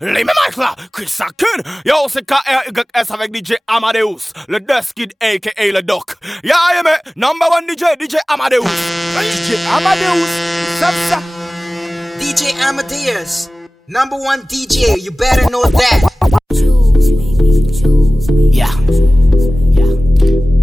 les mêmes mic là, Chris Sakin. Yo, c'est KRYS avec DJ Amadeus, le Dust Kid aka le Doc. Yeah, yeah, man. Number one DJ, DJ Amadeus. DJ Amadeus, ça, ça. DJ Amadeus, number one DJ, you better know that. Yeah.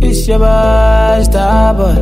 It's your boy, Starboy.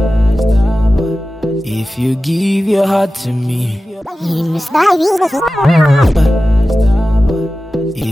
If you give your heart to me,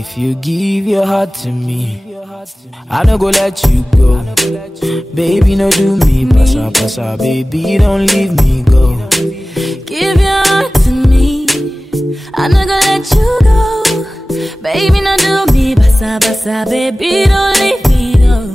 if you give your heart to me, I no go let you go. Baby, no do me, passa, passa, baby, don't leave me go. Give your heart to me. I'm not gonna let you go. Baby, no do me. Basa, basa, baby, don't leave me, no.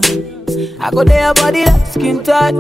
I go there, body like skin tight.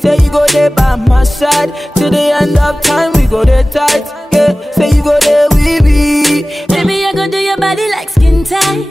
Say you go there by my side. Till the end of time, we go there tight. Yeah, say you go there with me. Baby, I go do your body like tight.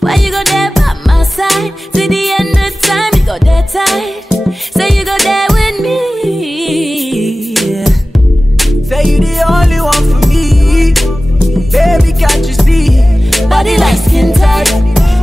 Why you go there by my side? To the end of time, you go there tight. Say you go there with me. Say you the only one for me. Baby, can't you see? Body like skin tight.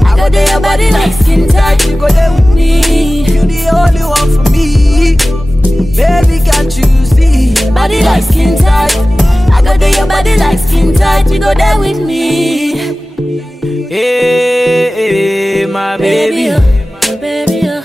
I go there, your body like skin tight. You go there with me. You the only one for me. Baby, can't you see? Body like skin tight. I go do your body like skin tight. You go there with me. Hey, hey, my baby. oh, baby, oh,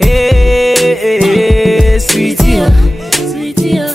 Hey, hey, hey, sweetie. oh, sweetie, oh.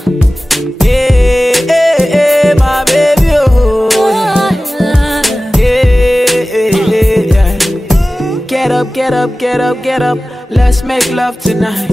Hey, hey, hey, my baby. Oh. Oh, Hey, hey, hey, yeah. Get up, get up, get up, get up. Let's make love tonight.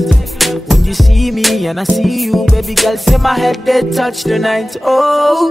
When you see me and I see you, baby girl, say my head they touch tonight. Oh,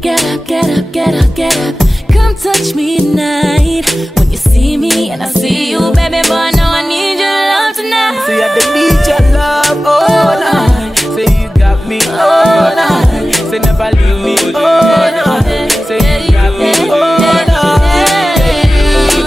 Get up, get up, get up, get up. Come touch me tonight. When you see me and I see you, baby boy, no, I need your love tonight. say I need your love oh, oh, all night. Say you got me oh, all night. Say never leave me all night. Say you got me all night.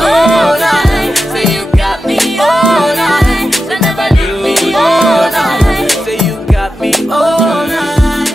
All night. Say you got me all night. So never leave me all night. Say you got me all night.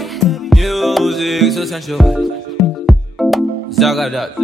Music so sensual. Zagadat.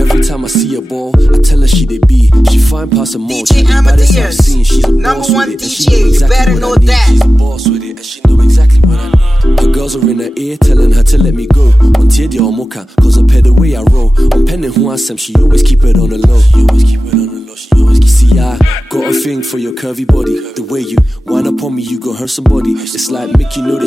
Every time I see a ball, I tell her she they be. She fine past a mall. DJ baddest I've Amadeus, seen. She's a number boss one with it, DJ, know you better know that. She's a boss with it, and she know exactly what I need. Her girls are in her ear, telling her to let me go. On Tiedia or Mocha, cause I pay the way I roll. On penning who I am, she always keep it on the low. She always keep it on the low. She always keep See, I got a thing for your curvy body. The way you wind up on me, you gon' hurt somebody. It's like Mickey know the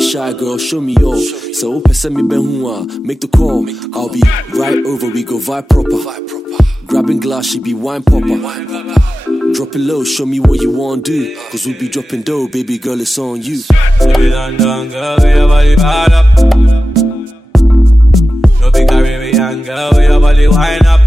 shy girl, show me all. So open send me ben make the call. I'll be right over, we go vibe proper. Grabbing glass, she be wine popper. Drop it low, show me what you want to do. Cause we be dropping dough, baby girl, it's on you. Baby London girl, with your body bad up. No big Caribbean girl, with your body wind up.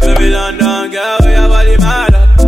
Baby London girl, with your body mad up.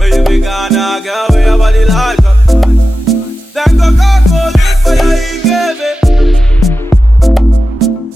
Where you be Ghana girl, with your body large up. Them go call police for your.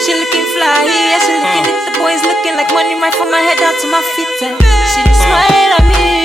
She looking fly, yeah, she looking uh. at the boys looking like money right from my head down to my feet. And she just smile at me.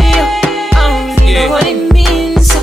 I don't really know what it means.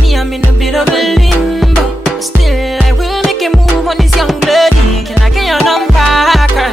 Me, I'm in a bit of a limbo. But still, I will make a move on this young lady. Can I get your number, girl?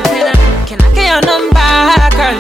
Can I, get your number, girl?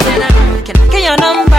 Can I, get your number,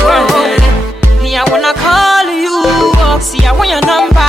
girl? Oh. Me, I wanna call you. See, I want your number,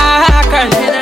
girl.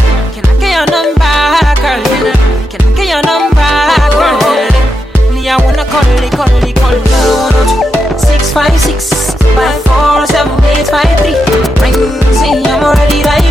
You, call you. Six five six five four seven eight five three. Ring, see, I'm already dialing,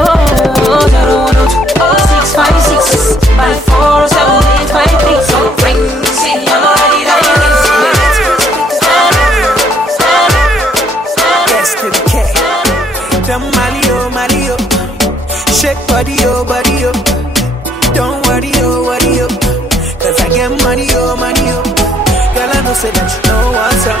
say that you know what's up.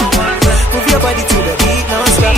Move your body to the beat non-stop.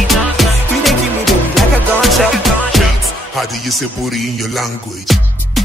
You dey give me baby like a gunshot. How do you say booty in your language?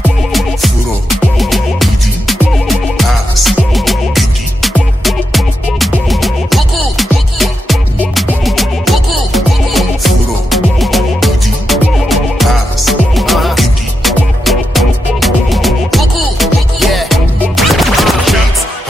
Furo, booty, ass, kinky.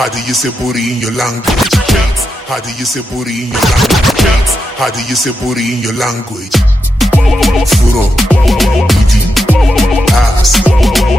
How do you say booty in your language? How do you say booty in your language? How do you say booty in your language? Furo, booty, ass,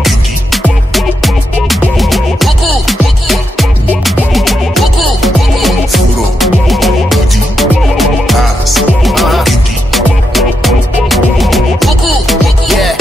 kinky. Furo, booty, ass, kinky. Yeah.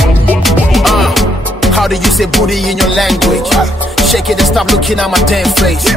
Uh, how do you say booty in your language? Shake it and stop looking at my damn face.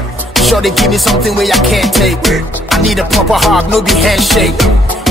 Sure they give me something where I can't take. I need a proper hug, no be handshake.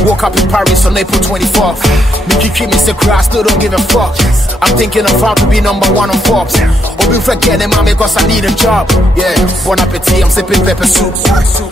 Woke up in Paris on April 24th. Mickey keep me sick, I still don't give a fuck. I'm thinking of how to be number one on Forbes. Open forgetting mommy cause I need a job. Yeah, bon appetit, I'm sipping pepper soup.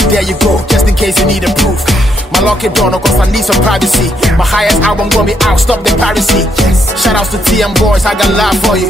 There you go, just in case you need a proof. My lucky door, cause I need some privacy. My highest album gonna be out, stop the piracy. Shout outs to TM boys, I got love for you.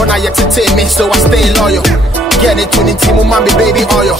When I entertain me, so I stay loyal yɛne to ne nti mu me baby oil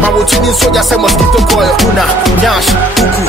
ma wotumi nso gya sɛ mosquito coil una nyash kuku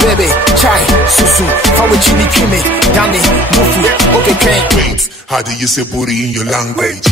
baby chai susu fa wokyi ne twi me dane okay oketwɛn wait how do you say booty in your language?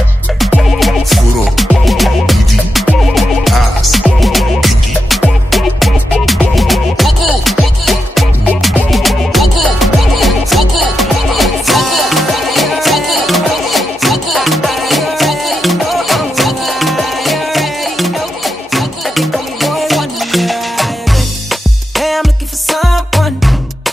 Furo didi ass didi. Kuku, kuku.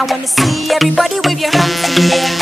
I wanna see everybody wave your hands in the air.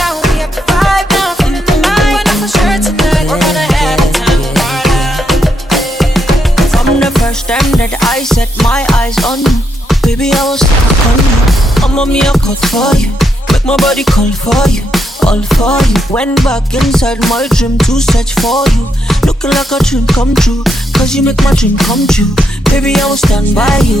Inside dream to search for you, looking like a dream come true. Cause you make my dream come true, baby. I will stand by you.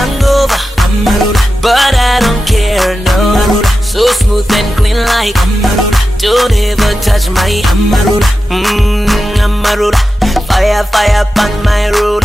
Hangover, but I don't care, no. So smooth and clean like Don't ever touch my Mmm, Amarula. Fire, fire on my road.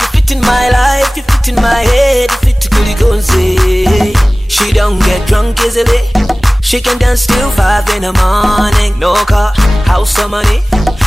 You fit in my life, you fit in my head, you fit to Kuligonze. Eh. She don't get drunk easily. She can dance till five in the morning. No car, house or money.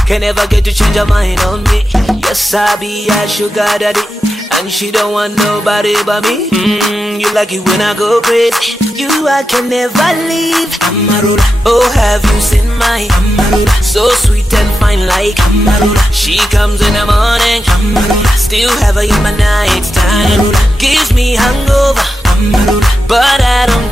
Can never get to change her mind on me. Yes, I be a sugar daddy. And she don't want nobody but me. Mmm, you like it when I go crazy. You, I can never leave. Amarula. Oh, have you seen my Amarula? So sweet and fine like Amarula. She comes in the morning. Amarula. Still have her in my night time. Amarula. Gives me hangover. Amarula. But I don't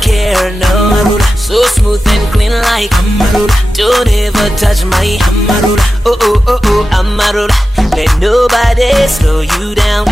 care, no. Amarula. So smooth and clean like Amarula. Don't ever touch my Amarula. Oh, oh, oh, oh, Amarula. Let nobody slow you down.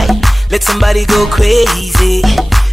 Let somebody go crazy.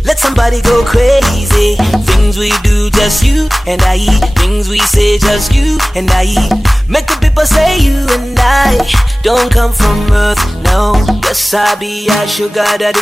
Let somebody go crazy. Things we do, just you and I. Eat Things we say, just you and I. Eat Make the people say you and I don't come from earth, no. Yes, I be a sugar daddy.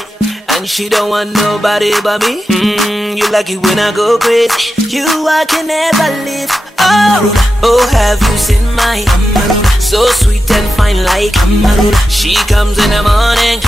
And she don't want nobody but me. Mmm, you like it when I go crazy. You, I can never live. Oh, oh, have you seen my So sweet and fine like She comes in the morning.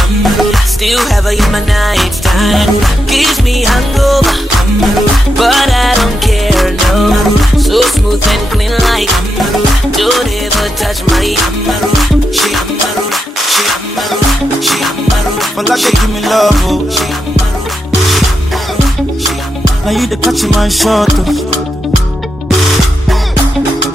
Still have her in my night time. Gives me hangover. But I don't care, no. So smooth and clean like Don't ever touch my She she she For like give me love, oh. Now you the catch my shot, oh.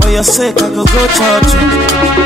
For your sake, I go go church, oh.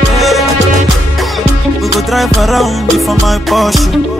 Yeah. We go drive around you for my Porsche. Oh.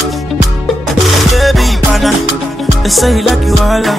Baby, pana, they say you like you all, I,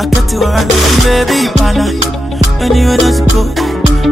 I get you all, baby, pana. Anywhere that you go,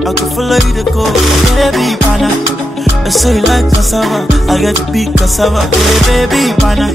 I can follow you to go, baby, pana. They say you like cassava, I get big cassava, hey, baby, pana.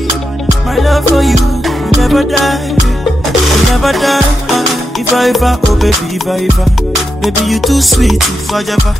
My love for you, will never die, will never die. If I ever, oh baby, if I ever, baby you too sweet, if I ever,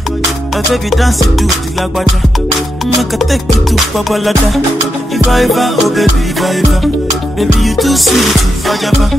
my baby dance it to the lagwaja, make I take you to Babalada. If I ever, oh baby, if I ever, baby you too sweet, if I ever,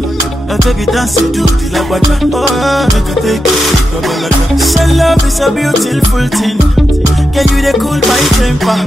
my baby dance it to the lagwaja, oh make I take you to Babalada. Say love is a beautiful thing, can you they cool my temper?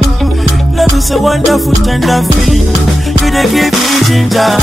Love is a wonderful tender feeling. You they give me ginger.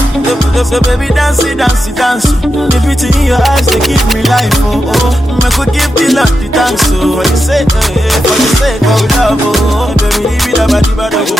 So, so baby dance it, dance it, dance. The beauty in your eyes they give me life. Oh oh, me could give the love the thanks. Oh, for the sake, eh, for the sake of love. Oh, oh, baby, leave it about the bad oh.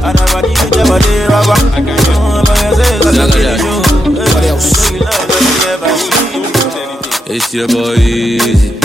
And I oh, oh. want you to never do rubber. Oh, for your I can kill you. What else? love that you never see. It's your boy Easy.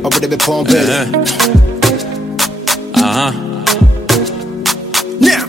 Up with the big pump, baby. Uh-huh. Uh huh. Now.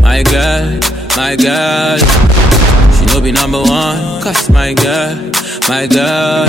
My girl, my girl. She no be number one. Cause my girl, my girl.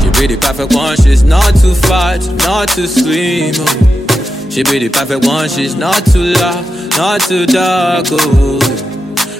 She be the perfect one. She's not too fat, not too slim. Oh. She be the perfect one. She's not too loud, not too dark. Oh.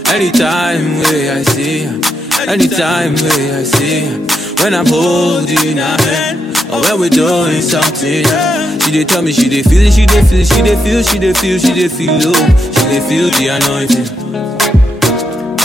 Anytime where I see her, anytime where I see her, when I'm holding her hand, or when we're doing something, yeah. she dey tell me she dey feel it, she dey feel, she dey feel, she dey feel, she dey feel, oh, she dey feel the anointing.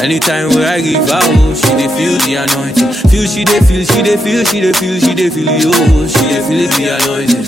Anytime where I give out, she dey feel the anointing. Feel, she dey feel, she dey feel, she dey feel, she dey feel, oh, she dey feel the anointing.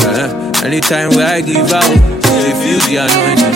Uh-huh. Anytime where I give out, she dey feel the anointing.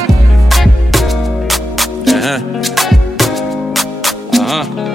Uh-huh. Uh-huh.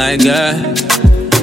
My girl,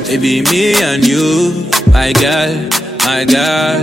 it be me and you, my girl, my girl.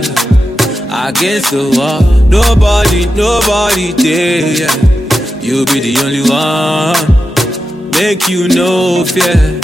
Against the wall, nobody, nobody there. You be the only one, make you no fear.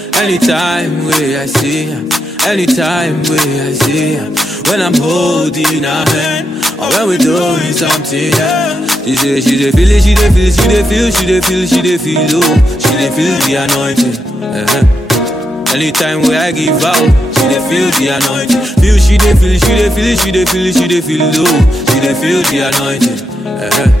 Anytime where I see her, anytime where I see her, when I'm holding her hand, or when we're doing something, yeah. She say she dey feel it, she dey feel, she dey feel, she dey feel, she dey feel, oh, she dey feel the anointing. Uh-huh. Anytime where I give out, she dey feel the anointing. Feel she dey feel, she dey feel, she dey feel, she dey feel, oh, she dey feel the anointing. Uh-huh.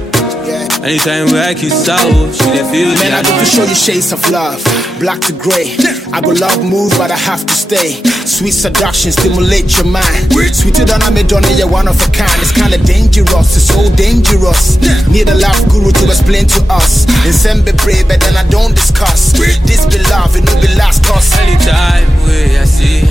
Yeah. Anytime we I kiss out, she dey feel me. Man, I got to show you shades of love, black to gray. I go love move, but I have to stay. Sweet seduction, stimulate your mind. Sweeter than I'm a donor, you're one of a kind. It's kinda dangerous, it's so dangerous. Need a love guru to explain to us. And send be brave, but then I don't discuss. This be love, it no be last cause. Anytime we I see,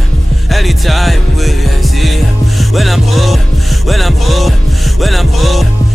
anytime we I see. When I'm home, when I'm home, when I'm home.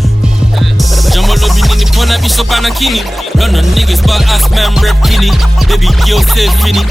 Jambo lobidini pona biso banakini Run on niggas but ask man rep penny Baby girl say finny.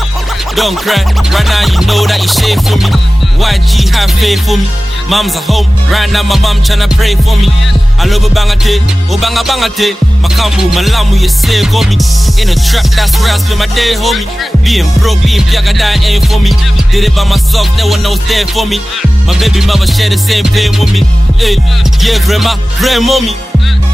Don't cry, right now you know that you shave for me. YG have faith for me. Mom's at home, right now my mom tryna pray for me. I love a bangate, oh banga bangate Makambu, malamu, you say call me. In a trap, that's where I spend my day, homie. Being broke, being piaga, that ain't for me. Did it by myself, no one else there for me. My baby mother share the same pain with me. Hey, yeah, grandma, grand mommy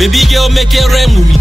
Baby girl, make it rain with me.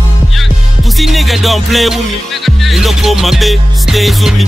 pussy nigga don't play with me. Eloko mabe stay with me.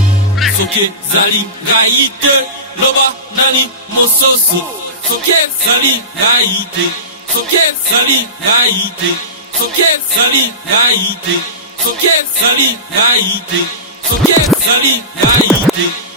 Soki ezali ngai te loba nani mosusu soki ezali ngai te soki ezali ngai te soki ezali ngai te soki ezali ngai te soki ezali ngai te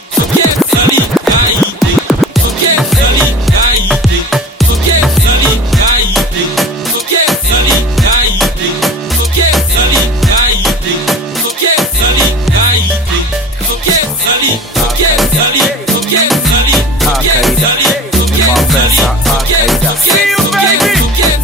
See you, baby.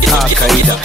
Al Qaeda.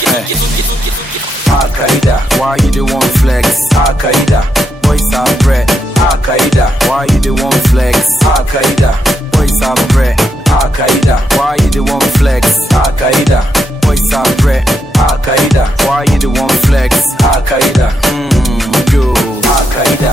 Al Qaeda, why you the one flex? Al Qaeda, boys are bread. Al Qaeda, why you the one flex? Al Qaeda, boys are bread. Al Qaeda, why you the one flex? Al Qaeda, boys are bread. Al Qaeda, why you the one flex? Al Qaeda, mmm, yo, Al Qaeda,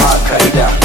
Al Qaeda.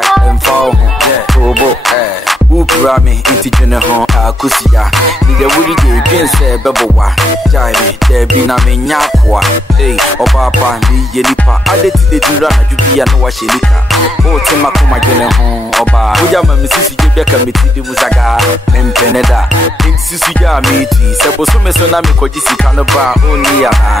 Wura me nti dwene ho akosia mede wode gye dwen sɛ bɛbɔwa gyae me daabi na menya akoa ei ɔbaapa meyɛ nipa ade ti de dura anadwo bia na wahyɛ nika wote makoma dwene ho ɔbaa wogya ma me sisi gye bɛka meti de mu sagaa mempene da nti sisu gyaa meeti sɛ bosome so na mekɔgye sika no ba a ɔnni anaa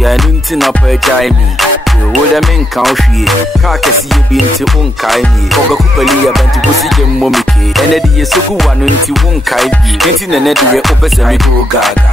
yɛno nti na pɛ gyae me wole menka wo hwie kaa kɛseyɛ bi nti wonkae nie ɔbɛko pali yaba nti wosigye mmɔ me kee ɛnɛ de yɛ sokuwa no nti wonkae bie enti nɛnɛ deɛ wobɛ sɛ me koo gaga.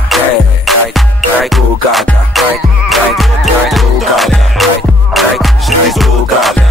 Go gaga, go gaga, go gaga.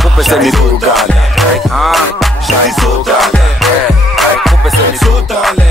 Kupa se mi kugale, ah, shai so gale, kupa se mi so gale.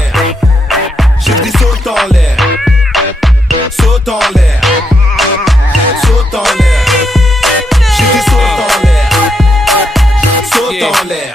L'air.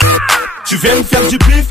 Tu viens me faire du bif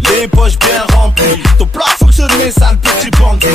les poches bien remplies. Ton plat fonctionné, sale petit bandit.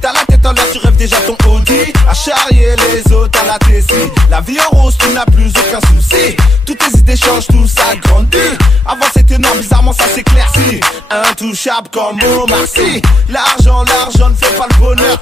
T'as la tête en l'air, tu rêves déjà ton Audi. À charrier les autres à la Tessie. La vie en rose, tu n'as plus aucun souci. Toutes tes idées changent, tout ça grandit Avant c'était non, bizarrement ça s'éclaircit. Intouchable comme Omar Sy. L'argent, l'argent ne fait pas le bonheur.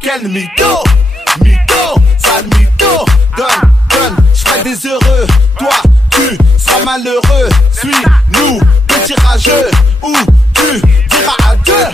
Quel mytho, mytho, sale mytho. Donne, donne, je des heureux malheureux. Suis-nous, petit rageux. Ou tu diras adieu?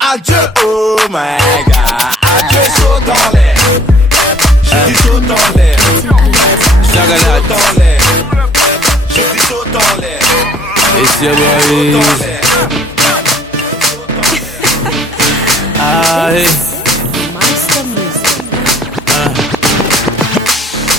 Adieu, oh my god. Adieu, saute en l'air. J'ai dit saute en l'air. Saute en l'air. J'ai dit saute en l'air. It's your Saute en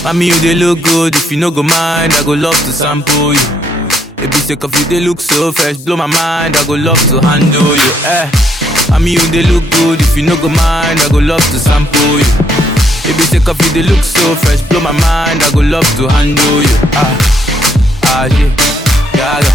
Mommy, you they look good. If you no go mind, I go love to sample you. Baby, sick of you, they look so fresh. Blow my mind, I go love to handle you. Eh. Mommy, you they look good. If you no go mind, I go love to sample you. Baby, take off you, they look so fresh. Blow my mind, I go love to handle you. Ah, ah, yeah, gaga.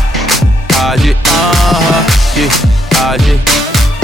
Ah, yeah, uh-huh, yeah, ah, yeah,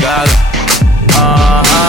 gaga. Uh-huh.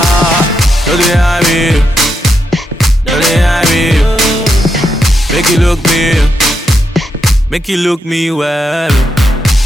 Make you look me, make you look me well.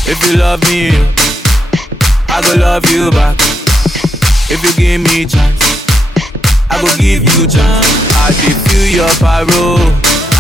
If you love me, I go love you back. If you give me chance. I go give you chance. I dey feel your parole.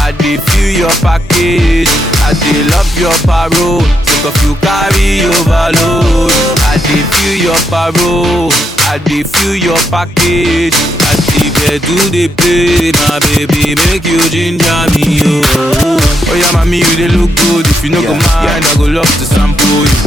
I dey feel your package. I dey love your parole. Think of you carry overload. I dey feel your parole. I dey feel your package. I dey bed do dey play, my baby, make you ginger me, oh. Oh yeah, mommy, you dey look good. If you no go mind, I go love to sample you.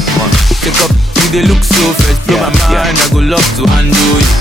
Take up, you dey look so fresh, blow my mind. I go love to handle you.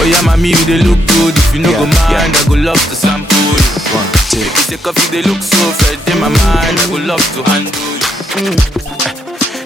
Oh yeah, mommy, you dey look good. If you no go mind, I go love to sample you. One, two. If you take off, you dey look so fresh, in my mind, I go love to handle you. Mm.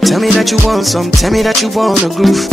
Tell me that you want some, tell me that you wanna groove.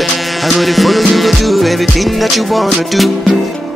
Say, I go to follow you, go do everything that you wanna do.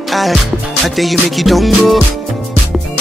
I, I tell you, make you don't go.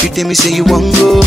You tell me, say you won't go.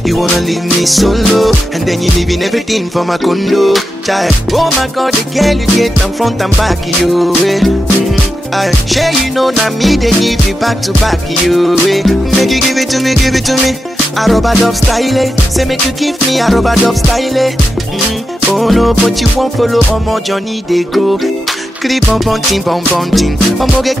You wanna leave me solo, and then you leaving everything for my condo. Child. Oh my god, the girl you get them front and back, you. Eh. Mm, I share you know now me they give you back to back, you. Eh. Make you give it to me, give it to me. A dub style, say make you give me a rub a dub style. eh. Mm, oh no, but you won't follow on my journey they go. Kiri bum bum ting bum bum ting. Omo get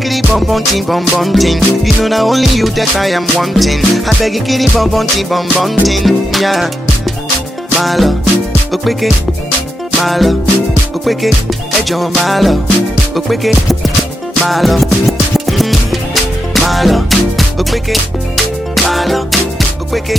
kiri bum bum ting bum bum ting. You know now only you that I am wanting. I beg you kiri bum bum ting bum bum ting. Yeah, my love, okweke, my love, okweke, ejo my love, okweke, my love, mm, my love, okweke, my love, okweke,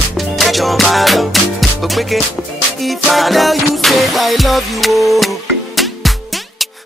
ejo my love, okweke. If I tell you say I love you, oh.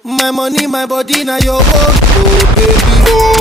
My money, my body, now your own, oh baby. Oh,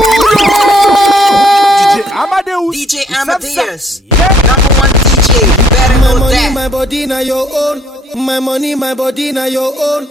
DJ Amadeus. DJ Amadeus. Number one DJ. You better My know money, that. my body, now your own. My money, my body, now your own.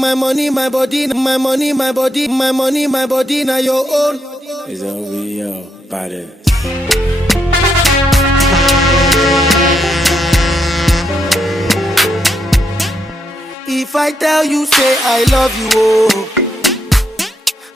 My money, my body, my money, my body, my money, my body, now your own. It's over, yo, body. If I tell you, say I love you, oh.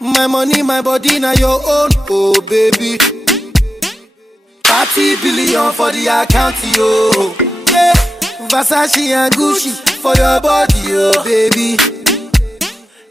My money, my body, now your own, oh baby. 30 billion for the account, yo. Yeah. Versace and Gucci for your body, oh baby.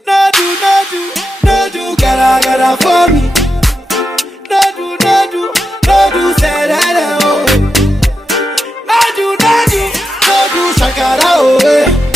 No do, no do, no do, gotta, gotta for me. No do, no do, no do, say that, oh. No do, no do, no do, shakara, oh. eh.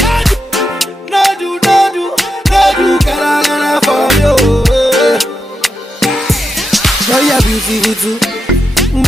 Beautiful too.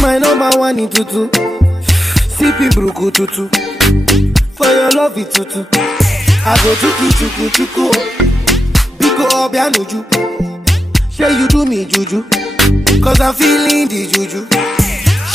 My number one in tutu. Sipping bruku tutu. For your love it tutu. I go tuku tuku tuku. Biko obianuju. Say you do me juju. Cause I'm feeling the juju.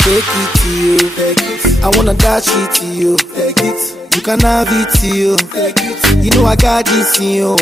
Shake it to you. Take it. I wanna dash it to you. Take it. You can have it to you. Take it. You know I got this in you.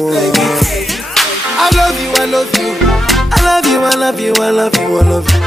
I love you, I love you. I love you, I love you, I love you, I love you.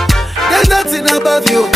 There's nothing above you.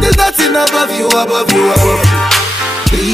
There's nothing above you, above you, above you.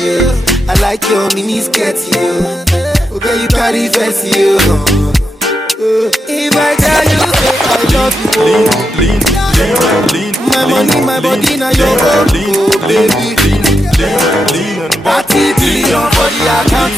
You. I like your mini skirt, you. Oh, okay, you carry fancy, you. Uh, if I tell you, say I love you, oh. My money, my body, now your own, oh baby. For the account.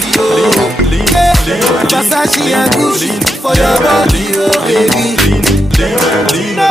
Versace and Gucci for your body, oh baby. No do, no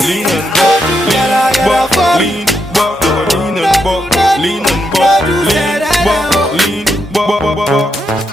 do, no do, gotta, gotta for me.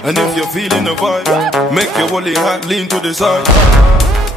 And if you're feeling the vibe, make your woolly hat lean to the side.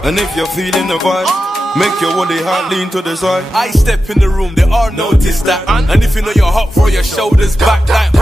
And if you're feeling the vibe, make your woolly hat lean to the side. I step in the room, they all notice that. And if you know you're hot, throw your shoulders back like.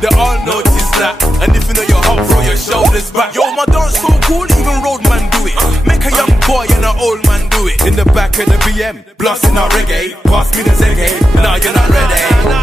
They all notice that. And if you know you're hot, throw your shoulders back. Yo, my dance so cool, even road man do it. Make a young boy and an old man do it. In the back of the BM, blasting out reggae. Pass me the Zegay. Nah, you're not ready.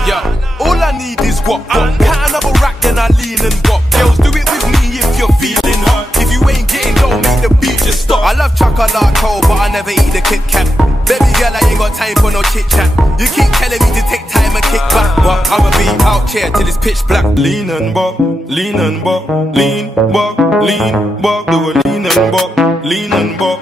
Yo, all I need is guap. Cat another rack, then I lean and guap. Girls, do it with me if you're feeling hot. Ain't getting low, make the just stop. I love chocolate, cold, but I never eat the Kit Kat. Baby girl, I ain't got time for no chit chat. You keep telling me to take time and kick back, but I'ma be out here till it's pitch black. Lean and buck, lean and buck, lean, buck, lean, buck, do a lean and buck, lean and buck,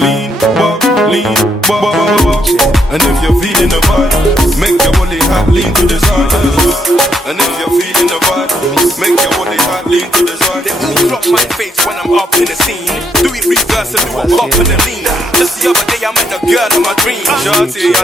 lean, buck, lean, buck. And if you're feeling the vibe, make your body hot, lean to the side.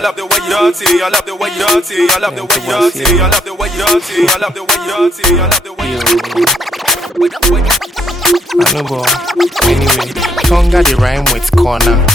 Love the way you dirty. I love the way you dirty. I love the way you dirty. I love the way you dirty. I love the way you dirty. I love the way you I know, boy. Anyway, Tonga the rhyme with corner.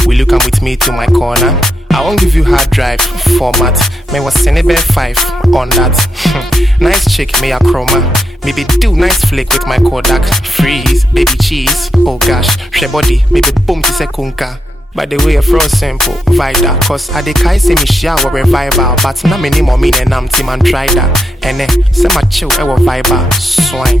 Will you come with me to my corner? I won't give you hard drive format. May was Senebe 5 on that. nice chick, may a chroma. Maybe do nice flick with my Kodak. Freeze, baby cheese. Oh gosh, she body, maybe boom to se kunka. By the way, fro simple, vital. Cause I kai say me share our revival. But na me ni mo mean and I'm team and try that. And eh, say my chill, I will vibe Swine,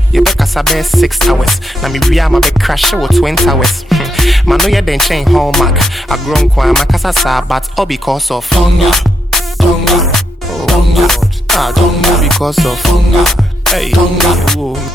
you be kasabe six hours. Na me ria ma be crash with twin hours. Man, no, you then chain hallmark. I grown kwa makasa sa, but all because of Tonga. Tonga. Oh, Tonga. Ah, Tonga because of Tonga. Hey, Tonga.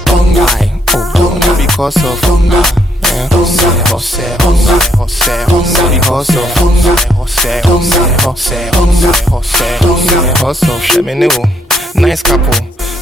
Tonga. Oh, Tonga because of Tonga. Jose, Jose, Jose, Jose, Jose, because of Jose, Jose, Jose, Jose, Jose, Jose, Jose, Sheminu. Nice couple.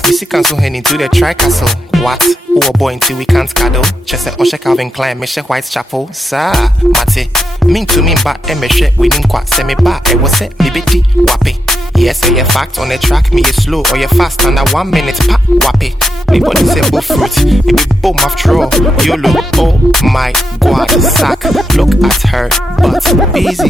We see cancel heading to the tri castle. What? Who a boy until we can't cuddle? Chese Oshe Calvin Klein, Meshe Whitechapel. Sa, mate. Mean to me, but Emeshe, we didn't quite send me back. It was it, me bitty, wappy. Yes, say you fact on the track, me is slow or you fast under one minute, pa, wappy. Me body say bull fruit, it be boom after all. YOLO, oh my god, sack. Look at her, but busy.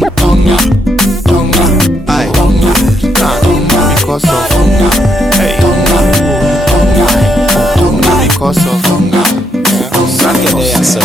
Tonga, tonga, aye, tonga, ah, tonga, because of tonga, hey, tonga, tonga, tonga, because of tonga. Suck it there, so.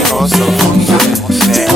Because of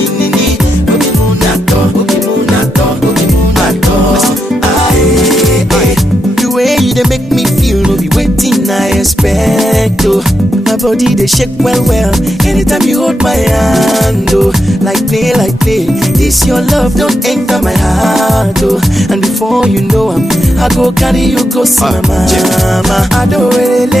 Eh. The way you they make me feel, no be waiting I expect. Oh, my body they shake well well. Anytime you hold my hand, oh, like play, like play. This your love don't enter my heart, oh. And before you know I'm, I go carry you go see my mama. I ah, don't really,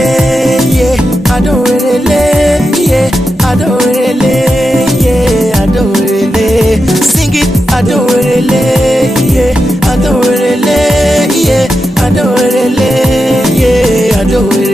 yeah. I don't really, yeah. I don't really, yeah. I don't really sing it. I don't really, yeah. I don't really, yeah. I don't really, yeah. I don't really.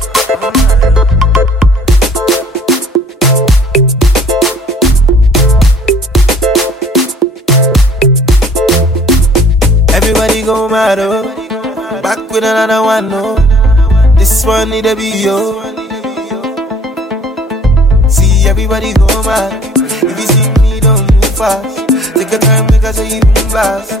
Fast. Take your time, make show you move fast.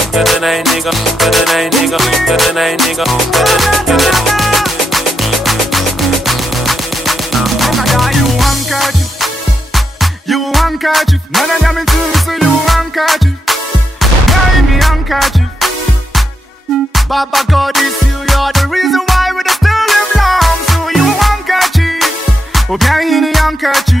obianyi ni yankechi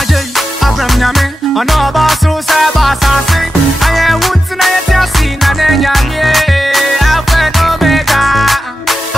aje abram nyame ɔna ɔba so sɛ ba asase anyɛ wo nti na yɛte ase na ne nyame afɛ no meka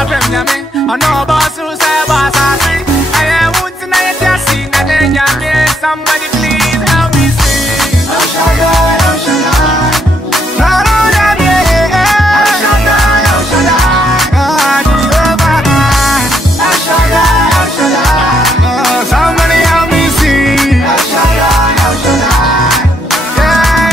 abram nyame ɔna ɔba so sɛ ba asase anyɛ wo nti na yɛte ase na ne nyame somebody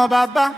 mo baba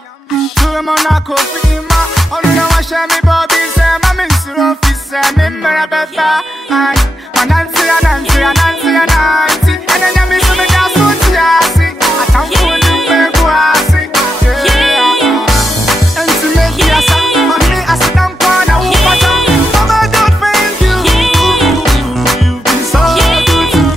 Tue mo na kofi ima Onu na wa she mi bobi se Ma mi suro fi se mi mera beba Aye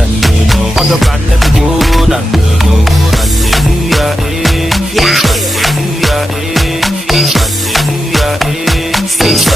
oh brand. Hallelujah, eh. Hallelujah, eh. Hallelujah, eh.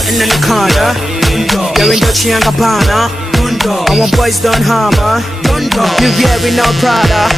In the corner. You're in Dolce and Gabbana. And one boys done hammer. You wearing no Prada.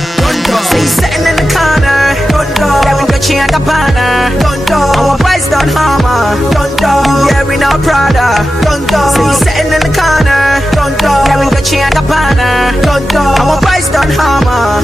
Say something in the corner. You're in Dolce and Gabbana. And one boys done hammer. You wearing no Prada. Say something in the corner. You're in Dolce and Gabbana. And one boys done hammer.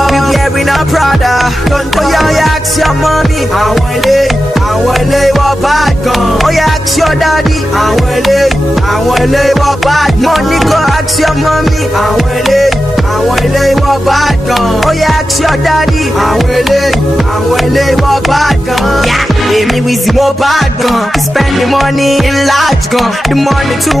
You wearing no Prada. Oh yeah, yeah, ask your mommy. I want it. I want it. What bad gun? Oh yeah, ask your daddy. I want it. I want it. What bad? Money go ask your mommy. I want it. I want it. What bad gun? Oh yeah, ask your daddy. I want it. I want it. What bad gun? Yeah. Pay me with more bad gun. We spend the money in large gun. The money too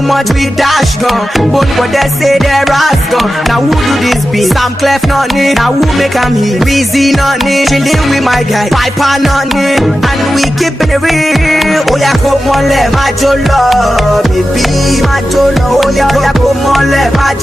much we dash gun. But what they say they ras gun. Now who do this be? Samklef not need. Now who make am here? Weezy not need. Chilling with my guy. Piper not need. And we keeping it real. Oh yeah, come on, let my jolo, baby, my jolo. Oh yeah, oh yeah, come on, let my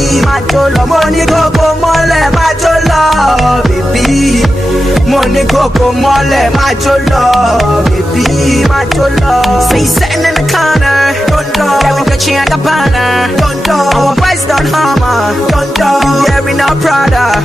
Money go come on, let my jolo, baby. Money go come on, let my jolo, baby, my jolo. Say sitting in the corner, yeah, we got you at the banner. Our boys done hammer, you wearing a Prada.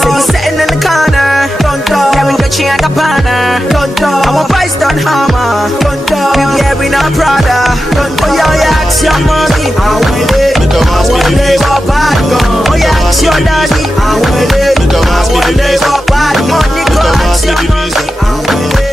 Say sitting in the corner, yeah, we got you at the banner. Our boys done hammer, we wearing a Prada. Oh yeah, yeah, ask your mommy, I want it, I want it, what oh, bad gun. Oh yeah, ask your daddy, I want it, I want it, what bad money go ask your mommy.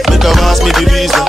Make a ask me the reason.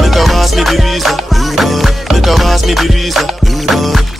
Make a ask me the reason. Make a ask me the reason.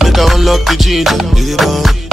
Make a unlock the ginger.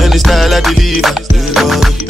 Any style I deliver.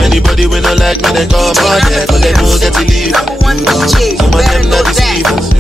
Anybody when not like me, they come on there, but they don't get to leave. Some of them not deceivers.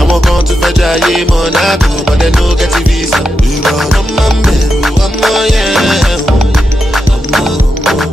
I'm a gone to fetch a yeah, Monaco, but they don't get to visa. I'm a man, I'm a yeah.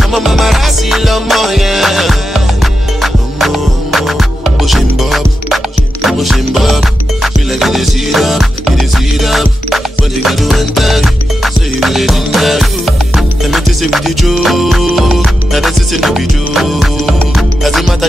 I'm a mama, I see love yeah. Pushing bob, pushing bob. Feel like it is heat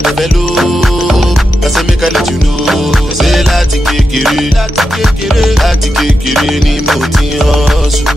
Doesn't matter I say make I let you know. Say láti kékeré, láti kékeré, láti kékeré ni mo ti hustle,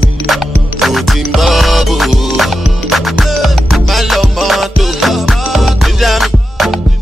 mo ti bubble. Má lọ mọ́tò, dídá mi.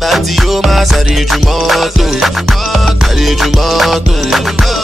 Láti yóò máa sáré ju mọ́tò. Sáré ju mọ́tò.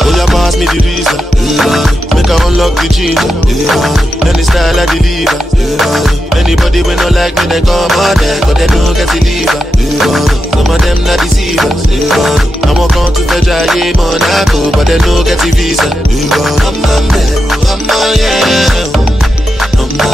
Oya pass me the reason. Make I unlock the ginger any style I deliver. Anybody wey no like me dem come out there but dem no get the liver some of dem na deceivers àwọn kan tún fẹ́ jayé monaco but dem no get the visa. Ọmọ mẹ́rù ọmọ yẹn ọmọ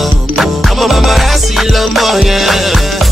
ọmọ mama rẹ̀ sí lọ́mọ yẹn ọmọ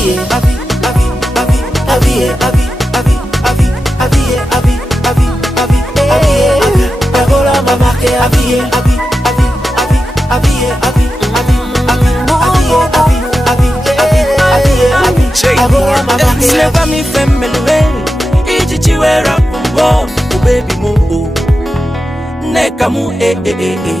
hey, hey, hey.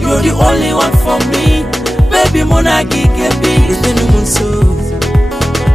You're the only one for me. Baby Mona Gike be Etenu Munso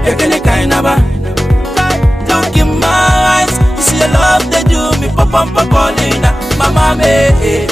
Ekene Kainaba. Look in my eyes. You see the love they do me. Papa Pacolina Mama me.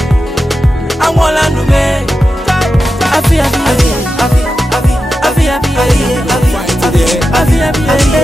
I'm know me. I feel, I I feel, I I feel, I I feel, afi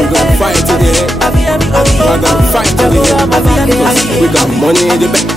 We gon' fight to the end. I gon' fight to the end. We got money in the bank.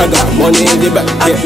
I got money in the bank. Yeah.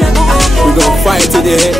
We gon' fight to the end.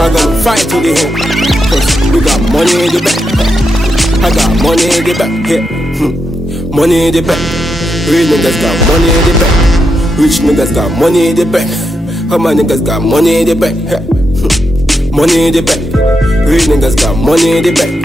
I gon' fight to the end. Cause we got money in the bank. I got money in the bank. Yeah. Money in the bank. Real niggas got money in the bank. Rich niggas got money in the bank. How my niggas got money in the bank? Yeah. Money in the bank. Real niggas got money in the bank.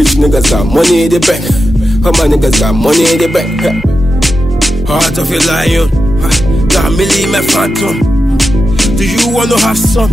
Rich niggas got money in the bank. How my niggas got money in the bank? Heart of a lion, got me phantom. Do you wanna have some?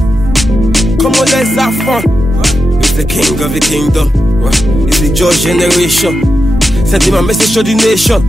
Come on, let's have fun. It's the king of the kingdom. It's the George generation. Send him a message to the nation.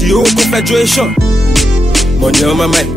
The whole confederation. Money on my mind.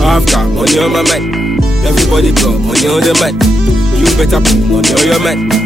I've got money on my mind. Everybody got money on their mind. You better put money on your mind.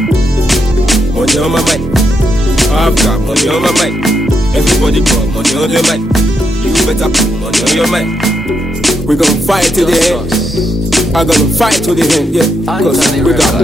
Money on my mind. I've got money on my mind. Everybody got money on their mind. You better put money on your mind. We gon' fight to the end. I gonna fight to the end, yeah. Cause we got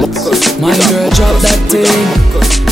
My girl drop that thing.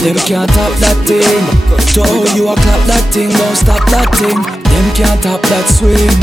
Them can't top that thing. Told you I clap that thing. Don't stop that thing. Them can't top that swing.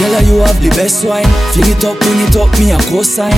Girl, you have the best wine. Fling it up, bring it up, me a co-sign.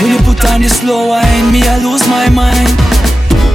When you put on the slow wine Me I lose my mind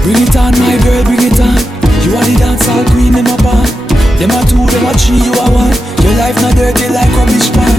Bring it on, my girl, bring it on. You are the dancehall queen, them a band Them a two, them a three, you a one. Your life not dirty like rubbish pan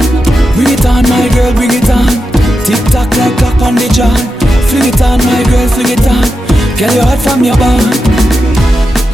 Bring it on, my girl, bring it on. Tick tock like clock on the john. Fling it on, my girl, fling it on. Girl, you hot from your band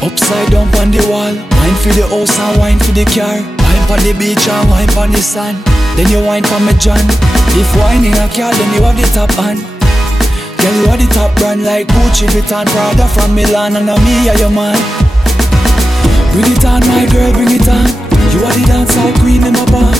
Upside down on the wall. Wine for the house and wine for the car. Wine on the beach and wine on the sand Then you wine for me John. If wine in a car, then you have the top on Girl, you are the top brand like Gucci, Vuitton, Prada from Milan And me, yeah, your man. Bring it on, my girl, bring it on. You are the dancehall queen, in my band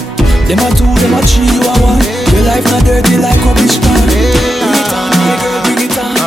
Them a two, them a three, you a one. Your life not dirty like rubbish pan. Bring it on, my girl, bring it on.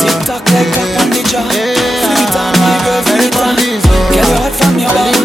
Tick tock like clock on the jaw Fling it on, my girl, fling it on. Girl, you hot from your band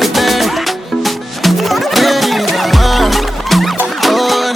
Oh.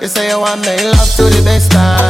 You say you want make love to the best time,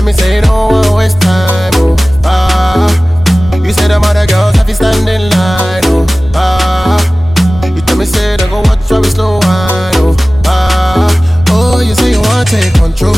tell me say you don't waste time, oh. Ah. You say them other girls have to stand in line, oh. Ah. You tell me say they go watch how we slow wine, oh. Ah. Oh, you say you want take control,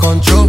control, control.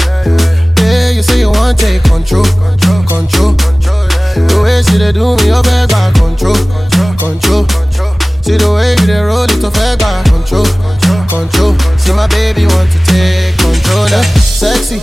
Yeah, yeah. yeah, you say you want take control, control, control. yeah, yeah. The way she dey do me, oh, beg back control, control. control. See the way you dey roll it, oh, beg back control, control. control. See my baby want to take control, eh? Sexy,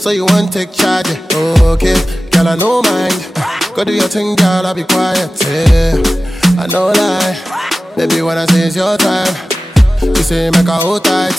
So you want take charge, okay? Girl, I know mind. Go do your thing, girl, I'll be quiet, yeah. I know lie, baby, when I say it's your time, you say make her hold tight.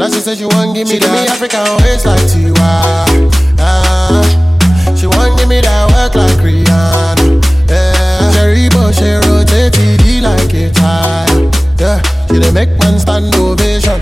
Now she said she want give me that me African waist like Tiwa. Ah, she want give me that work like Rihanna. Yeah, Cherry but she rotate TD like a tire. Yeah, she dey make man stand ovation.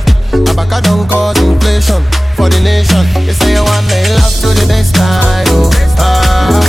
Abaka don't cause inflation for the nation. You say you want me love to the best time. Oh, ah,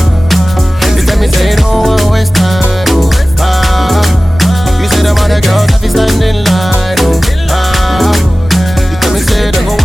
you tell me say you don't want waste time. Oh, ah, you say them other girls have to stand in line. Oh, ah. You tell me say they go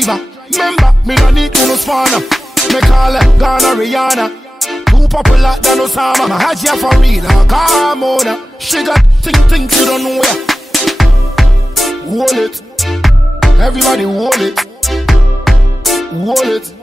screwdriver. Remember, me no need to no spanner. Me call her Ghana Rihanna. Too popular than Osama. My Hajia for real, ah, come on. She got ting things you don't know ya. Hold it. Everybody hold it. Hold it.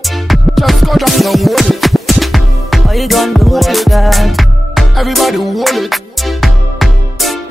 Just go down and hold it. How you gonna do like that? Everybody hold it.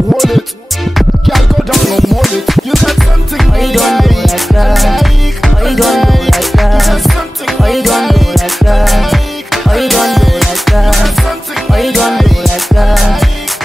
Hold it. Girl, go down and hold it. You got something How you gonna do like that? You gonna do like that? How you gonna do like that? How you gonna do like that? How you gonna do like that?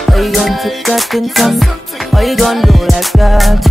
How you gonna keep that thing from me? How you gonna do like that?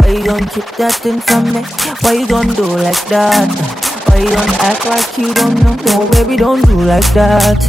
How you gonna keep that thing from me? Why you gonna do like that? Why you gonna act like you don't know? No, baby, don't do like that.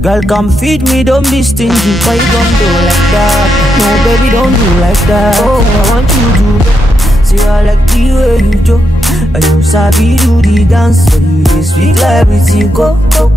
Girl, come feed me, don't be stingy. Why you gonna do like that? No, baby, don't do like that. Oh, I want you to See, I like the way you do. And you sabi do the dance, so you dey sweet like everything go, go,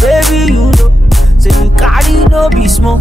baby, you know. Say you carry no be small.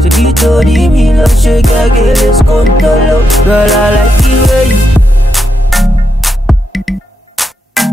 Say you told me love, shake again, let's go to low. Girl, I like the way you.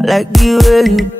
Like the way you.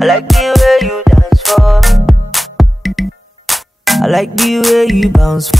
I like the way you dance for me. I like the way you bounce.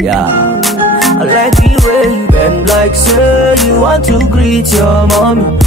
Yeah. I like the way you bend like say you want to greet your mommy.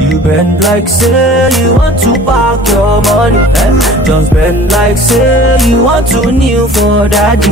You bend like say you want to park your money. Eh? Just bend like say you want to kneel for daddy.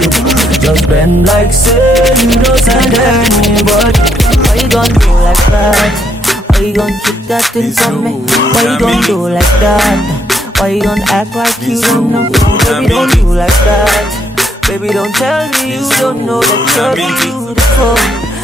Just bend like say you don't send anybody. Why you gonna do like that? Why you gonna keep that thing from me? Why you gonna do like that? Why you gonna act like you don't know? Baby, don't do like that. Baby, don't tell me you don't know that you're beautiful.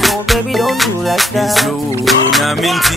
No, baby, don't do like that. na minti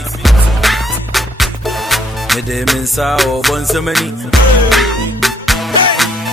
mede me nsa wɔ bɔnsɛmani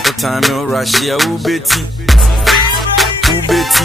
wotime no rahyia wobɛti wobɛti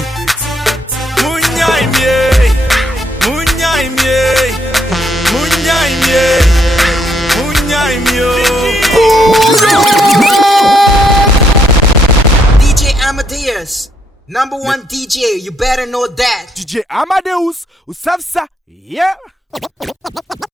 munyai mie. Munyai mie. Munyai mie. Munyai mie DJ Number one Me. DJ, you better know that. DJ Amadeus, Usavsa, yeah.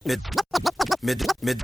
Mid, mid, mid,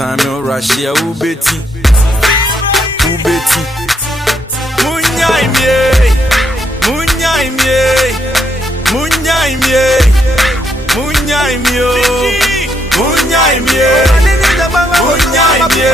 time you rush here, who betty? Who betty? Munyai me, munyai me, munyai me, munyai me, munyai me, munyai me,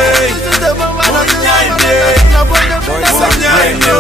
munyai me.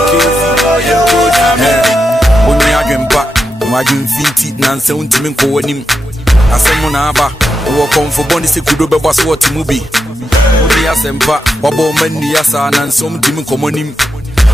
Onye adwempa, wadwemfi nti nansa wontimi nkɔ w'anim asɛm na aba wɔ kɔmfobɔ ne sɛ kudo bɛbɔ so wɔte mu bi wodi asɛmpa wabɔ ɔma nni asaa nansa ɔmtimi nkɔmmɔ nim.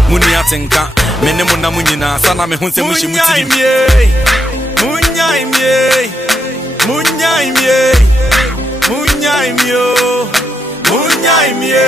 Muni atenka me ne mo nam nyinaa sa na me ho sɛ mohyɛ mu tirim Munyai mie, munyai mie, munyai mio, munyai mie,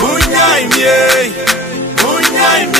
munyai mie, munyai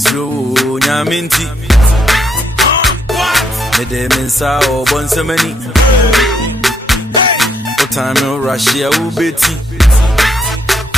slow nyaminti. Mede min sa o bon samani. O time o Russia ubeti,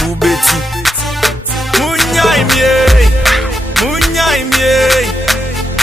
ubeti. Munyai mie, munyai mie,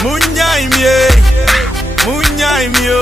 munyai mie, munyai mio,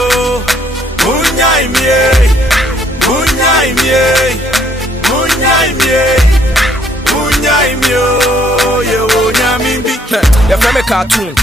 yɛfrɛ me cartoon.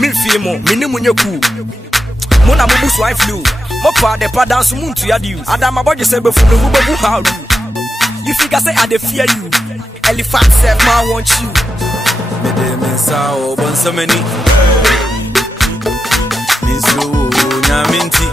Memfie mo mene mu nyɛ kuu mo na mobu so flu mopa adepa danso montua de adamabɔgye sɛ bɛfu no ho bɛbu haw you figure say i dey fear you? Elephant sef ma want you. Mede min sa o bon samani. Min slow nyaminti.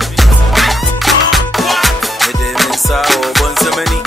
Mede min sa o bon samani.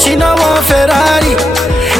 She no want Ferrari.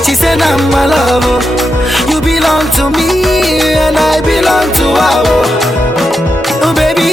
She said I'm my love. oh. You belong to me and I belong to her. oh. Oh baby,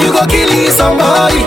you go kill somebody.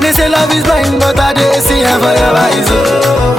They say love is blind, but I dey see her for your eyes. Oh.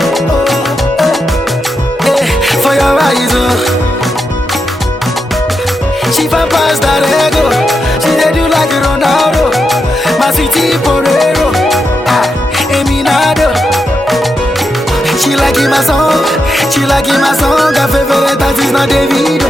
Like in my song. Her favorite artist not Davido.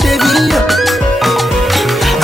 Davido.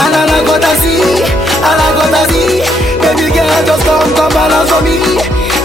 And all I gotta see, all I gotta see. Baby girl, just come, come balance for me.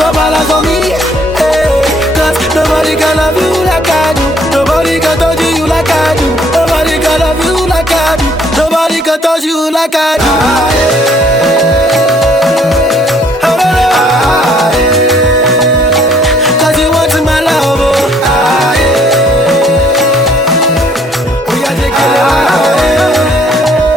Come balance for me. Hey, cause nobody can love you like I do. Nobody can touch you like I do. Nobody can love you like I do. Nobody can touch you like I do. Ah, yeah.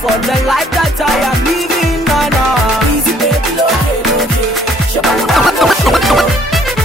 For the life that I am living. Na na. Easy, baby, okay, okay. Shabba-dabba,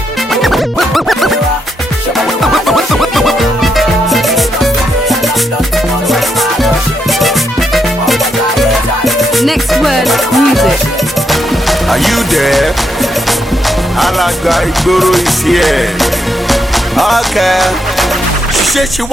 Next word, music. Are you there? Alaga Igboro is here. Okay. She said she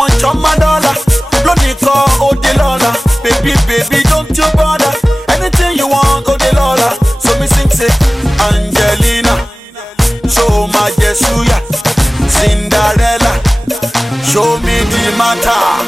no dey call oh dey lola baby baby don't you bother. Anything you want oh dey lola so me sing say angelina. Show my jesuya cinderella. Show me the matter.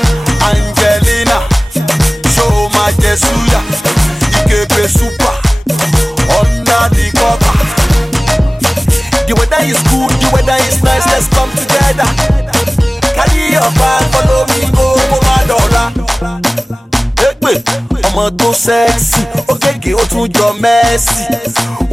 inú jọ mercy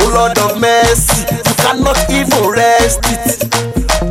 o lord of mercy you cannot even rest it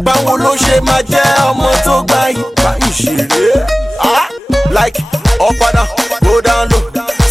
báwo ló ṣe máa jẹ́ ọmọ tó gbá ìgbà ìṣeré like ọ̀padà go down low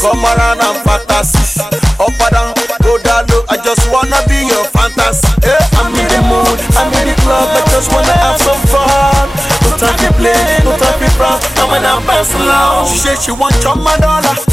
come around and fantasy ọ̀padà go down low I just wanna be your fantasy. Eh, I'm in the mood, I'm in the club, I just wanna have some fun. No time to play, no time to frown. And when I bounce along, she say she want your dollar.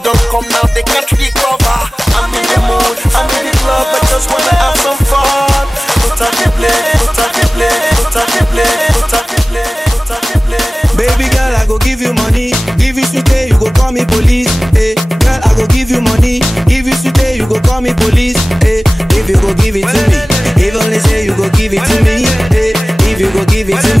money. Give you today, you go call me police. Hey, if you go give it to me, if only say you go give it to me. Hey, if you go give it to me.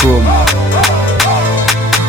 chrome.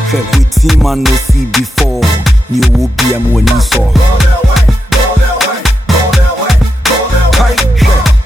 Hey, waiting man no see before. New will be I'm when you saw.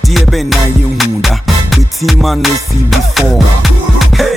Dear Ben, I you hunda. Waiting man no see before. Hey,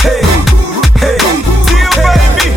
hey, hey, dear baby.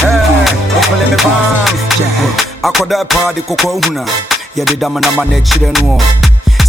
Hey, akɔda paa de kɔkɔ ahuna yɛdeda manama na akyirɛ no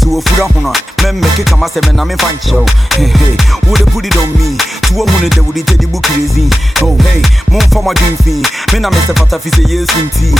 sɛ wɔfura hono a mɛmmɛke kama sɛ mena memfa nkyerɛ wo Hehe, wode put it on me? To woahu no da wode tɛde bu kresi oh hey momfa madwemfii me na mesɛ fatafi sɛ yesu nti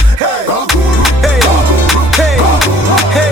Hey, hey,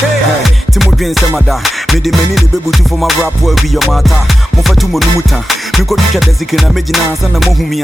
hey, hey. ti modwen sɛ mada mede m'ani ne bɛbutu fo mavrapoa bi yɔmaata mofa to mɔnomu ta mekɔtwitwa dasikiri na mɛgyina ansa na moahu mi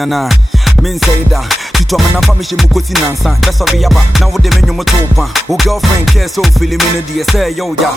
anaa mensɛe da tutɔ me nafa mehyɛ mu kɔsi nansa bɛsɔre yaba na wode me nwom to wo pa. Wo girlfriend kɛɛ sɛ ofili me no deɛ sɛ ɛyɛ wo ya.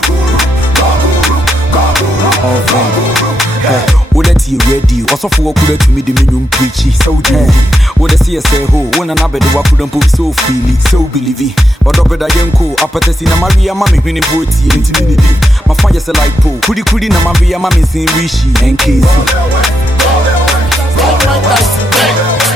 Wode tie radio ɔsɔfo wakura tumi de me nwom preachi sɛ wogye wode sɛ yɛ sɛ ho. Wo bɛde wakora mpo sɛ ofili sɛ wobelivi ɔdɔ brɛda yɛnko apɛtɛsi na maria ma me hwene bo tie nti ne ne di mafa yɛ sɛ like po kurikuri na maria ma me rehyi ɛnkɛsi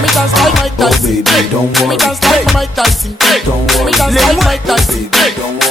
Me can style Mike Tyson. Me can style Mike Tyson. Me can style Mike Tyson.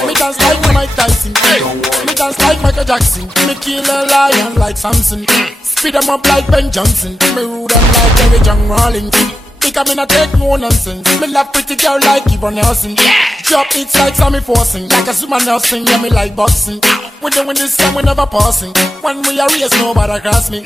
Me can style Mike Tyson. Don't worry. Me can style Michael Jackson. Me kill a lion like Samson. Speed them up like Ben Johnson. Me rule them like Jerry John Rawlings. Because me not take no nonsense. Me love pretty girl like Yvonne Nelson. Drop hits like Sammy Forcing. Like Azumah Nelson, yeah me like boxing. We doing this time we never passing. When we are race, nobody cross me.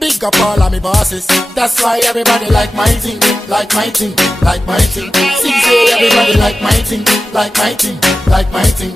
Big up all of me bosses. That's why everybody like my thing, like my thing, like my thing. See, say everybody like my thing, like my thing, like my thing.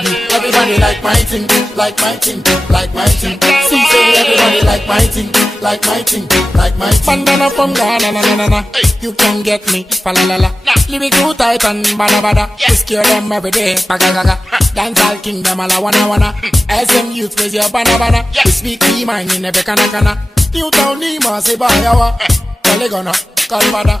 Everybody like my thing, like my thing, like my thing. See, say everybody like my thing, like my thing, like my thing. Bandana from Ghana, na na na na. You can get me, fa la la la. Lyric too tight and bada bada. We scare them every day, baga gaga. Dance all kingdom, all I wanna wanna. SM youth, raise your banana banana. We speak the mind in every kana kana. Newtown Nima say bayawa Poligona, Calvada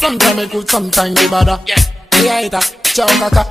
Sometime it good, sometime it bada Yaita, Chow Kaka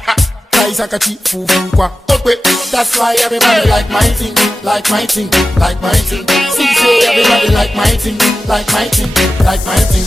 Kaisa Kachi, Fufunkwa Okwe, that's why everybody like my thing Like my thing, like my thing See say everybody like my thing Like my thing, like my thing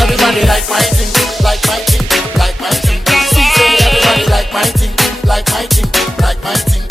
Everybody like my thing Like my thing, like my thing See say everybody like my thing Like my thing, like my thing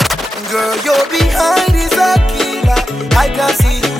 Girl, you're behind is a killer. I can see you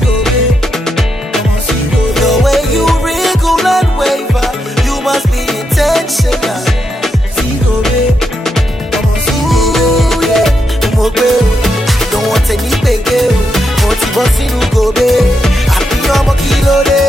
baby. The way you wriggle and waver, you must be intentional. Ooh, yeah. Don't want kí ló dé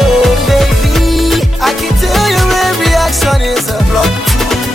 baby? I can tell your every action is a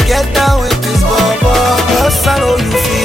get down with this bubble. Cause I know you feeling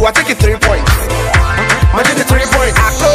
a fool. I take it three points. Imagine the three points. I go.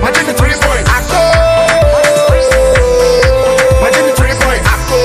Imagine the three points. I go. Imagine the three points. I go.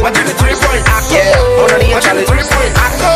Imagine the three points. I go. Yeah. Imagine the three points. I go.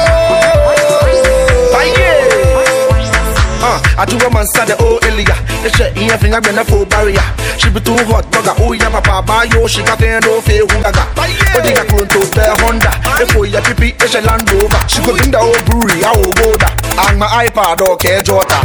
Uh, I do a man sad the old Elia. Shit in your finger been a full barrier. She be too hot, bugger. Oh, yeah, papa, buy yo. She got there no fear who gaga. But they got to the Honda. Before you pipi, it's a Land Rover. She could in the old brewery, I will go there. And my iPad, okay, Jota.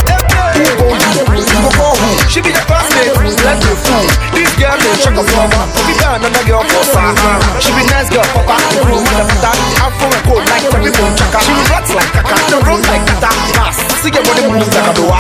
Who go you? Who go who? She be the classmate, let's go fool. This girl don't check a plumber. Be down another girl for Sahara. She be nice girl, papa. The room, the that. Afro and cold like every bone chaka. She rats like kaka. The room like kata. Pass. See your body moves like a doa.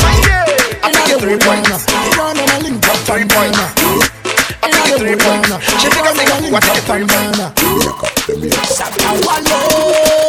I take it three points. Three points. I take it three points. She think I'm nigga, what take it three points. Sometime you the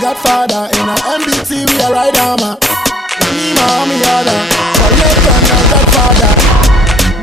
godfather in a MBT we a ride armor. Me mommy other, collect on the godfather.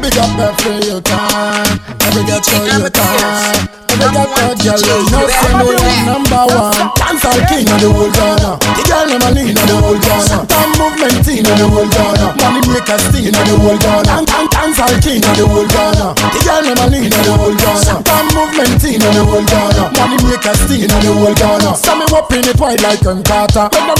big up every your time. Every get show your time. Every get your girl, know say me I'm number one. Dancehall king of the whole Ghana. The girl never lean of the whole Ghana. Time movement team of the whole Ghana. Money maker steam of the whole Ghana. Dan- Dancehall king of the whole Ghana. The girl never lean of the whole Ghana. Time movement team of the whole Ghana. Money maker steam of the whole Ghana. So me whopping it wide like a Carter. When them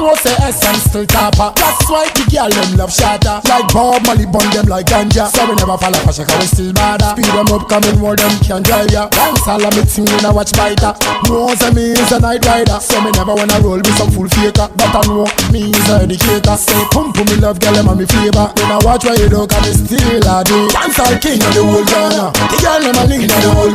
know say essence still topper. That's why the girl them love shatter. Like Bob Marley bun them like ganja. So we never fall off a shaka we still bother. Speed them up coming more them can drive ya. Dance all of me I watch biter. Know say me is a night rider. So me never wanna roll with some fool faker. But I know me is a educator. Say pump me love girl a me flavor. When I watch where you do come me still a do. Dancehall king of the whole Ghana. The girl a lean of the whole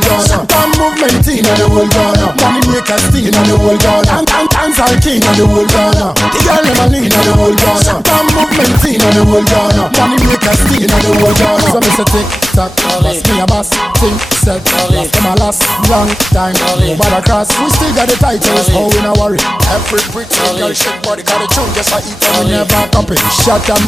Ghana. Damn movement team of the whole Ghana. Money maker steam of the whole. Dan- Dancehall king of the whole Ghana. The girl a lean of the whole Ghana. Damn movement team of the whole Ghana. Money maker steam of the whole Ghana. So me say tick tock, bust me a bus, think set, last them a last long time. Nobody cross, we still got the titles, how we no worry. Every brick, girl shake body, got the tune just like eat and we never copy. Shut and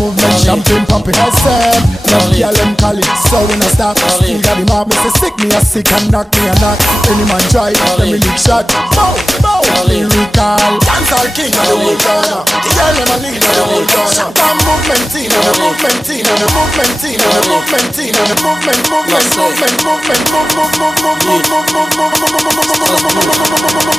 movement, champagne pumping. I said, love girl them call it, so we no stop. Still got the me say sick me a sick and knock me a knock. Any man try, let me lick shot. Bow, bow, lyrical. Dancehall king of the whole Ghana. The girl them a lean of the whole Ghana. Damn movement team, and the movement team, and the movement team, and the movement team, and the movement, movement, movement, movement, move,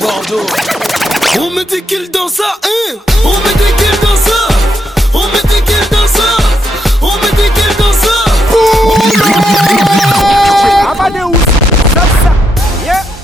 Bordeaux. On me dit qu'il danse hein. à on me dit qu'il danse on me dit qu'il danse on me dit qu'il danse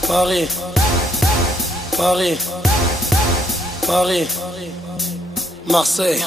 Paris, Paris, Paris, Marseille.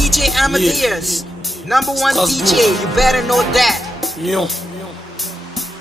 DJ Amadeus, number one DJ, you better know that. Lyon.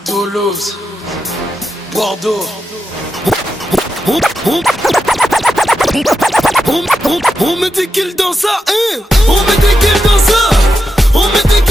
Toulouse. Bordeaux. On, me dit qu'il danse ça, hein On me dit qu'il danse ça On me dit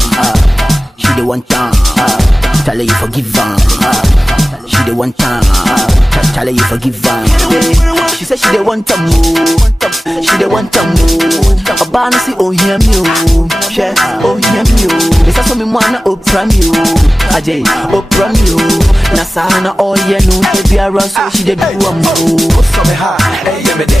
so she did do a move. Oh, What's up, ha? Hey, yeah, me day.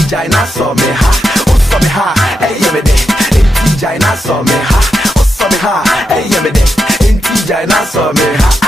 In i saw me ha. Oh, What's up, ha? Hey, yeah, me day. In Gina saw me ha. Oh, What's up, ha? Hey, yeah, me day. In saw me ha.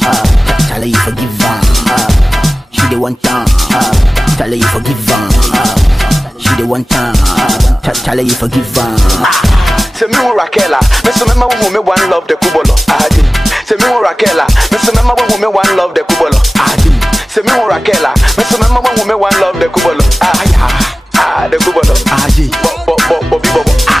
I'll forgive her. Ah, say me wo Rakela, me so me ma wo me one love the kubolo. Adi. do. Say me who Rakela, me so me ma wo me one love the kubolo. Adi. do. Say me who Rakela, me so me ma wo me one love the kubolo. Ah yeah, ah the kubolo. Ah yeah, bo bo bo bo bo bo. Ah.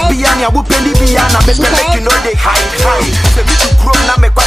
Obiani, I will pay the biana, make me make you know they hide hide. Say me to grow now, me kwa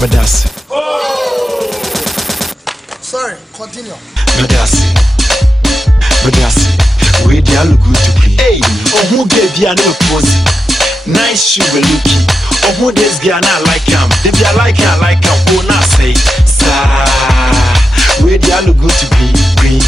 Madasi, Oh, Sorry, continue. Madasi, Madasi. We are good to be. Hey, oh who gave you no pose? Nice shoe we looking. Oh who this guy I like him. If you like him, like him. Oh na say, sa. We are good to be green,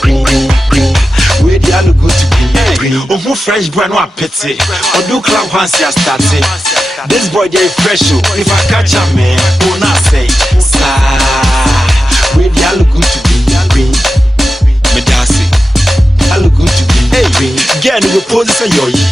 green, green, green. We are good to be free. Ohu brand boy no apete. Odu club once ya start This boy dey fresh o. If I catch a man, who na say Sir, We dey all good to be queen. Me dance. All good to be hey queen. Girl we pose say yoyi.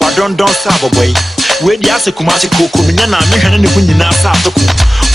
Wadon don sabo oh boy. We dey ask kumasi koko. Me nyana me hwene ne hu nyina sa atoko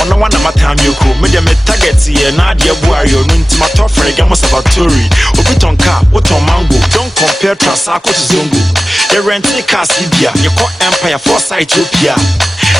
ɔno wa na matam yɛ kuro medeɛ me target yɛ na adeɛ bu ayɛ no nti matɔ frɛga mo sabatori obi tɔn car wotɔn mango. Don compare trasa kɔto zongo. Yɛrɛnte cars yi bia yɛkɔ empire foresight opia.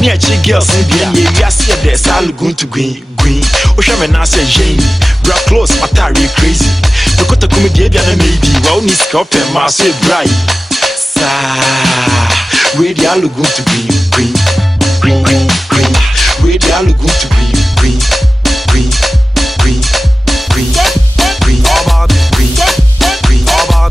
Ne akyi girls no bia. Nyɛ wiase yɛ dɛ saa luguntugun gwin wohwɛ me na yɛn bra close matare crazy. Mekɔtako me deɛ bia na meidi wa wo ni sika wopɛ maa so ɛbrae saa wei deɛ aluguntugun gwin gwin gwin gwin way down look good to be green.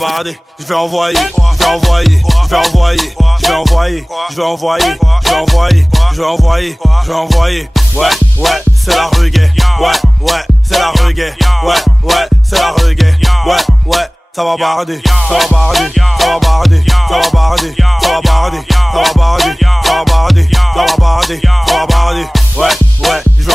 Je vais envoyer, je vais envoyer, je vais envoyer, je vais envoyer, je vais envoyer, je vais envoyer, je vais envoyer, je vais envoyer. Ouais, ouais, c'est la reggae. Ouais, ouais, c'est la reggae. Ouais, ouais, c'est la reggae. Ouais, ouais. Ça va barder, ça va barder, ça va barder, ça va barder, ça va barder, ça va barder, ça va barder, ça va barder, ça va barder. Ouais, ouais, je vais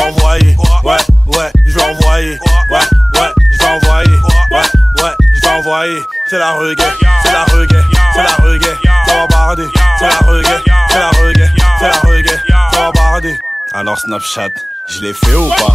envoyer. Ouais, ouais, je vais envoyer. Ouais, ouais, je vais envoyer. Ouais, ouais, envoyer. C'est la reggae, c'est la reggae, c'est la reggae. Ça va barder, c'est la reggae, c'est la reggae, c'est la reggae. Ça va barder. Alors Snapchat, je l'ai fait ou pas?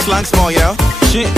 Slang small, yo. Shit,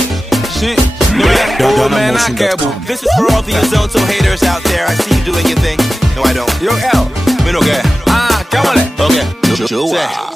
shit. No, yeah. Oh, man, I care, boo. This is for all the Azonto haters out there. I see you doing your thing. No, I don't. Yo, L. Me no care. Ah, cámale. Okay. Say,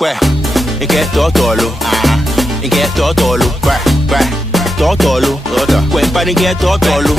where? You get totolo. You get totolo. Totolo. When party get totolo.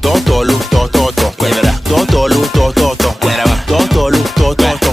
Totolo, tototo. Totolo, tototo. Totolo, tototo.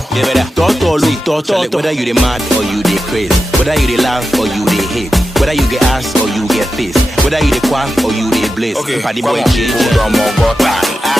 Totolo, tototo. Whether you the mad or you the crazy. Whether you the laugh or you the hate. Whether you get ass or you get face. Whether you the quack or you the blaze. Okay, Party boy on. JJ. Udomogota.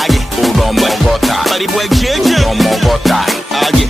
Age. Udomogota. Party boy JJ. Udomogota. Age.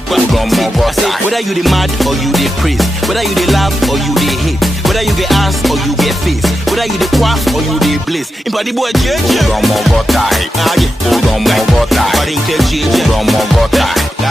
Say, whether you the mad or you the crazy, whether you the laugh or you the hate, whether you get ass or you get face, whether you the quaff or you the blaze. In party boy JJ. Udomogota. Age. Udomogota. Party in JJ. Udomogota.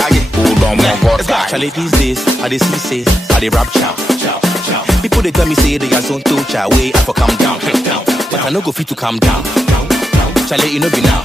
Age. Udomogota. Charlie these days, I get cold on bogota it's got challege this is and they see say, I they rap chow. People they tell me say they are zone to chow way I for calm down. But I no go fit to calm down. Charlie, you know be now.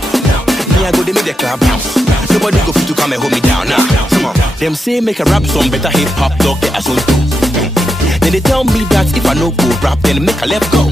Me I go they make the club bounce. Nobody go fit to come and hold me down now. Come on. Them say make a rap song better hip hop dog get a zone to. Then they tell me that if I no go rap, then make a left go.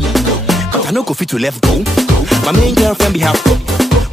Cause I no go fit to left go. My main girlfriend be half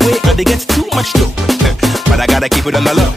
Wait, and they get too much though. But I gotta keep it on the low.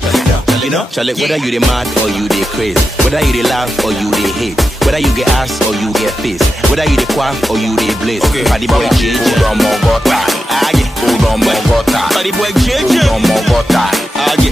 You know, Charlie, whether you the mad or you the crazy, whether you the laugh or you the hate, whether you get ass or you get face, whether you the quaff or you the blaze. Okay, boy come on. JJ. Udomogota. Aye. Udomogota. Party boy JJ. Udomogota. Aye.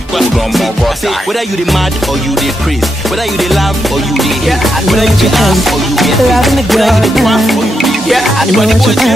I say, whether you the mad or you the crazy, whether you the laugh or you the hate, whether you get ass or you get face, whether you the quaff or you the Yeah, I know what you.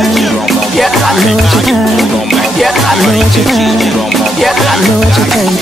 Yeah, I know what you think. Yeah, I know what you think. Yeah, I know what you think.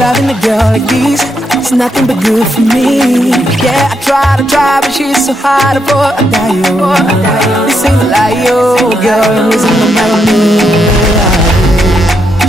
Loving the girl like this, it's nothing but good for me. Yeah, I try to try, but she's so hard for a die. oh. This ain't a lie, oh, girl, I'm losing my mind.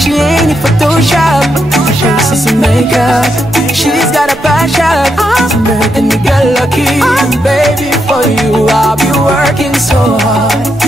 She ain't in Photoshop, her face is some makeup. She's got a passion to make a nigga lucky. Baby, for you, I'll be working so hard.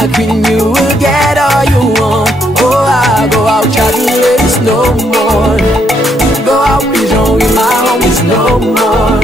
My queen, you will get all you want. Oh, I go out chatting ladies no more. Go out pigeon with my homies no more.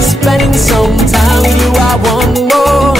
Spending some time with you, I want more.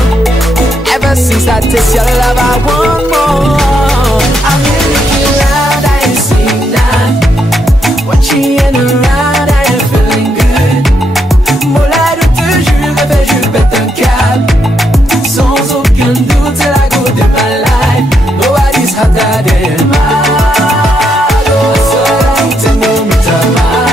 Ever since I taste your love, I want more.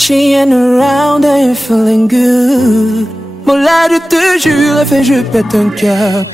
Watching around and feeling good. Mon là de te jure, fait je pète un cœur.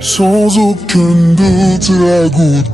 Sans aucun doute, la goutte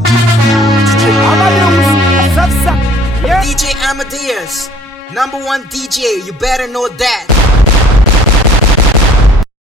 DJ Amadeus, number one DJ, you better know that.